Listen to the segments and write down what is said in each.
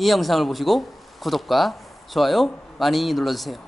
이 영상을 보시고 구독과 좋아요 많이 눌러주세요.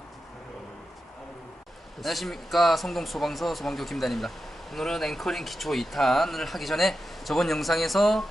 안녕하십니까 성동 소방서 소방교 김단입니다. 오늘은 앵커링 기초 2탄을 하기 전에 저번 영상에서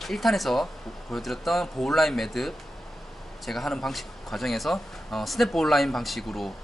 1탄에서 보여드렸던 보울라인 매듭 제가 하는 방식 과정에서 어, 스냅 보울라인 방식으로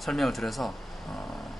설명을 드려서 어,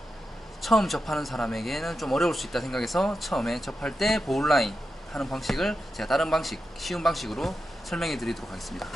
처음 접하는 사람에게는 좀 어려울 수 있다 생각해서 처음에 접할 때 보울라인 하는 방식을 제가 다른 방식 쉬운 방식으로 설명해 드리도록 하겠습니다.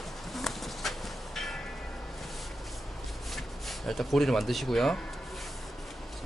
자, 일단 고리를 만드시고요.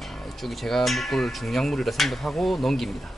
자, 이쪽이 제가 묶을 중량물이라 생각하고 넘깁니다.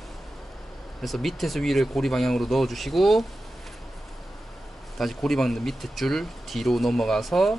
그래서 밑에서 위를 고리 방향으로 넣어주시고 다시 고리 방향 밑에 줄 뒤로 넘어가서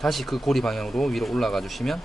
다시 그 고리 방향으로 위로 올라가 주시면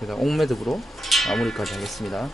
제가 옥매듭으로 마무리까지 하겠습니다.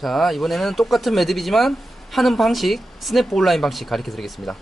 자, 자, 이번에는 똑같은 매듭이지만 하는 방식 스냅 볼라인 방식 가르쳐 드리겠습니다.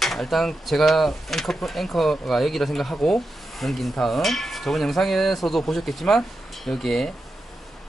자, 일단 제가 앵커, 앵커가 여기라 생각하고 넘긴 다음 저번 영상에서도 보셨겠지만 여기에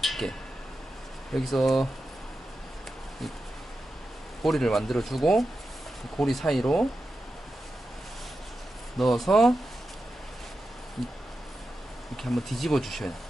이렇게 여기서 이 고리를 만들어 주고 고리 사이로 넣어서 이- 이렇게 한번 뒤집어 주셔야 돼요.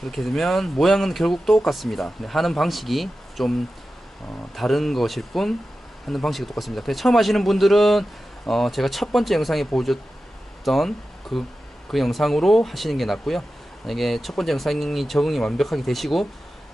그렇게 되면 모양은 결국 똑같습니다. 하는 방식이 좀 어, 다른 것일 뿐 하는 방식이 똑같습니다. 처음 하시는 분들은 어, 제가 첫 번째 영상에 보여줬던 그, 그 영상으로 하시는 게 낫고요. 만약에 첫 번째 영상이 적응이 완벽하게 되시고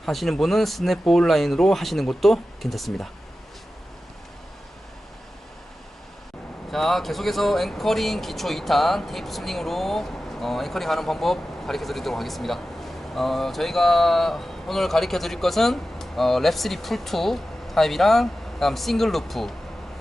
하시는 분은 스냅볼 라인으로 하시는 것도 괜찮습니다. 자, 계속해서 앵커링 기초 2탄 테이프 슬링으로 어, 앵커링 하는 방법 가르쳐 드리도록 하겠습니다. 어, 저희가 오늘 가르쳐 드릴 것은 어, 랩3 풀2 타입이랑 그다음 싱글 루프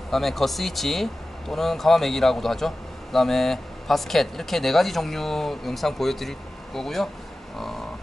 그다음에 거 스위치 또는 가마매기라고도 하죠. 그다음에 바스켓 이렇게 네 가지 종류 영상 보여드릴 거고요. 어,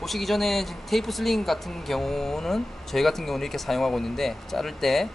보시기 전에 테이프 슬링 같은 경우는 저희 같은 경우는 이렇게 사용하고 있는데 자를 때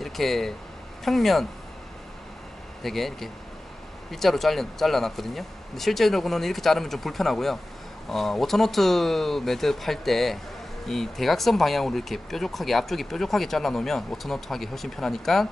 이렇게 평면 되게 이렇게 일자로 잘라, 잘라놨거든요. 근데 실제로는 이렇게 자르면 좀 불편하고요. 어, 워터노트 매듭 할 때 이 대각선 방향으로 이렇게 뾰족하게 앞쪽이 뾰족하게 잘라 놓으면 워터노트 하기 훨씬 편하니까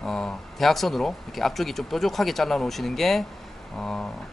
어, 대각선으로 이렇게 앞쪽이 좀 뾰족하게 잘라 놓으시는 게 어,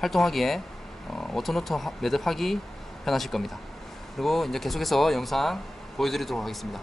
활동하기에 어, 워터노트 하- 매듭 하기 편하실 겁니다. 그리고 이제 계속해서 영상 보여드리도록 하겠습니다.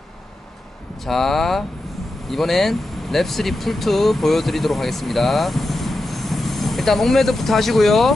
자, 이번엔 랩3 풀2 보여드리도록 하겠습니다. 일단 옥매듭부터 하시고요.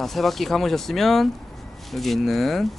자, 세 바퀴 감으셨으면 여기 있는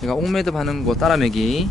제가 옥매듭 하는 거 따라매기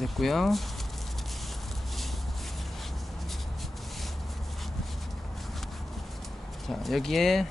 됐고요. 자, 여기에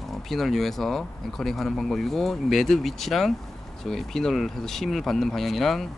어, 비널 이용해서 앵커링 하는 방법이고 매듭 위치랑 저기 비널 해서 힘을 받는 방향이랑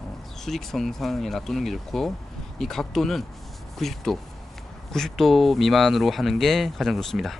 어, 수직성 상에 놔두는 게 좋고 이 각도는 90도 90도 미만으로 하는 게 가장 좋습니다.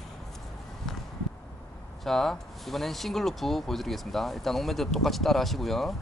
자 이번엔 싱글 루프 보여드리겠습니다. 일단 옥매듭 똑같이 따라 하시고요.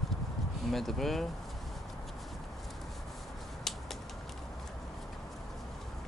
옥매듭을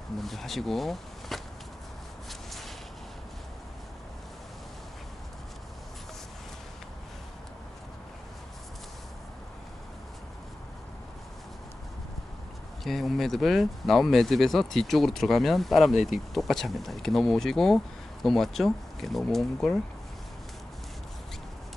먼저 하시고 이렇게 온 매듭을 나온 매듭에서 뒤쪽으로 들어가면 다른 매듭이 똑같이 합니다. 이렇게 넘어오시고 넘어왔죠? 이렇게 넘어온 걸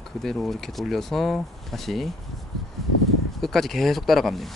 그대로 이렇게 돌려서 다시 끝까지 계속 따라갑니다.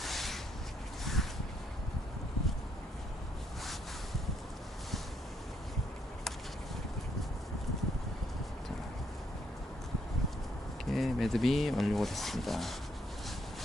이렇게 매듭이 완료가 됐습니다.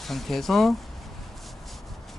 상태에서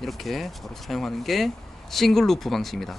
이렇게 바로 사용하는 게 싱글 루프 방식입니다.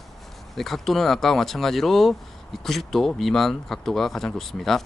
네, 각도는 아까와 마찬가지로 90도 미만 각도가 가장 좋습니다.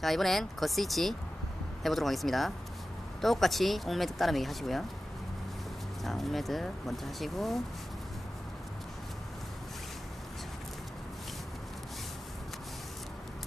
자 이번엔 겉스위치 해보도록 하겠습니다 똑같이 옥매듭 따라매기 하시고요. 자 옥매듭 먼저 하시고.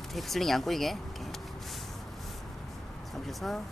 테이프 슬링이 안 꼬이게. 이렇게. 잡으셔서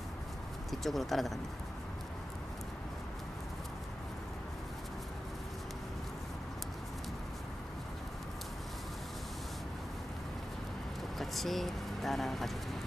뒤쪽으로 따라 나갑니다. 똑같이 따라가지고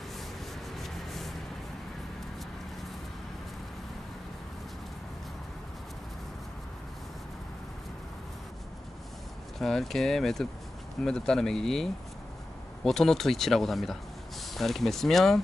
자 이렇게 매듭 매듭 따라매기 워터노트 위치라고도 합니다. 자 이렇게 맸으면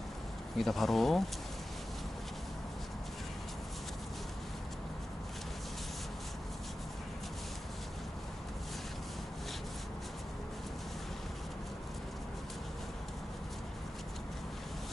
여기다 바로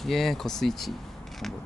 예, 겉스위치 방법.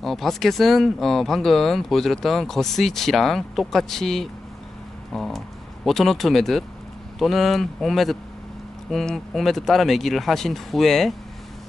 어, 바스켓은 어, 방금 보여드렸던 겉스위치랑 똑같이 어, 워터노트 매듭 또는 옥매듭 옥- 옥매듭 따라 매기를 하신 후에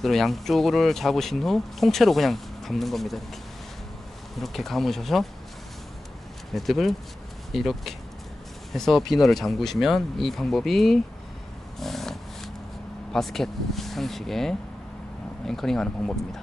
그리고 양쪽을 잡으신 후 통째로 그냥 감는 겁니다 이렇게 이렇게 감으셔서 매듭을 이렇게 해서 비너를 잠그시면 이 방법이 어, 바스켓 형식의 어, 앵커링 하는 방법입니다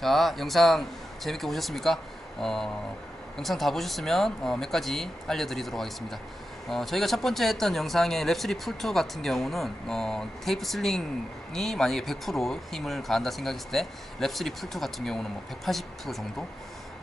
자 영상 재밌게 보셨습니까? 어, 영상 다 보셨으면 어, 몇 가지 알려드리도록 하겠습니다. 어, 저희가 첫 번째 했던 영상의 랩3 풀2 같은 경우는 어, 테이프 슬링이 만약에 100% 힘을 가한다 생각했을 때 랩3 풀2 같은 경우는 뭐 180% 정도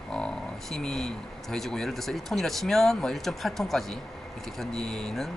어, 힘이 더해지고 예를 들어서 1톤이라 치면 뭐 1.8톤까지 이렇게 견디는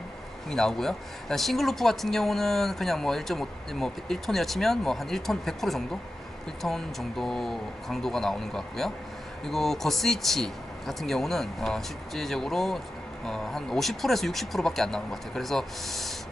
힘이 나오고요. 그다음 싱글 루프 같은 경우는 그냥 뭐 1.5, 뭐 1톤이라 치면 뭐 한 1톤 100% 정도 1톤 정도 강도가 나오는 것 같고요. 그리고 거스위치 같은 경우는 어, 실제적으로 어, 한 50%에서 60%밖에 안 나오는 것 같아요. 그래서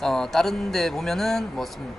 어, 다른 데 보면은 뭐 좀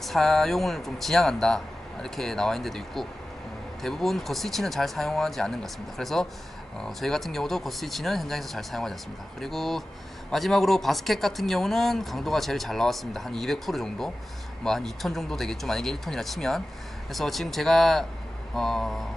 사용을 좀 지향한다 이렇게 나와 있는 데도 있고 어, 대부분 거스위치는 잘 사용하지 않는 것 같습니다. 그래서 어, 저희 같은 경우도 거스위치는 현장에서 잘 사용하지 않습니다. 그리고 마지막으로 바스켓 같은 경우는 강도가 제일 잘 나왔습니다. 한 200% 정도, 뭐 한 2톤 정도 되겠죠. 만약에 1톤이라 치면. 그래서 지금 제가 어,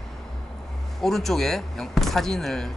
오른쪽에 영- 사진을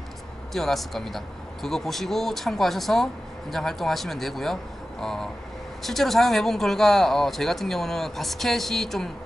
띄워놨을 겁니다. 그거 보시고 참고하셔서 현장 활동하시면 되고요. 어, 실제로 사용해본 결과 어, 저희 같은 경우는 바스켓이 좀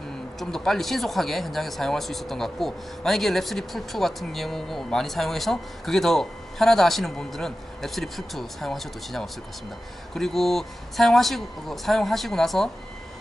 음, 좀더 빨리 신속하게 현장에서 사용할 수 있었던 것 같고 만약에 랩3 풀2 같은 경우 많이 사용해서 그게 더 편하다 하시는 분들은 랩3 풀2 사용하셔도 지장 없을 것 같습니다. 그리고 사용하시고 어, 사용하시고 나서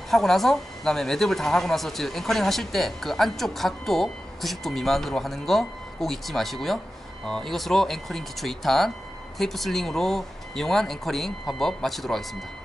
하고 나서 그다음에 매듭을 다 하고 나서 앵커링 하실 때 그 안쪽 각도 90도 미만으로 하는 거 꼭 잊지 마시고요. 어, 이것으로 앵커링 기초 2탄 테이프 슬링으로 이용한 앵커링 방법 마치도록 하겠습니다.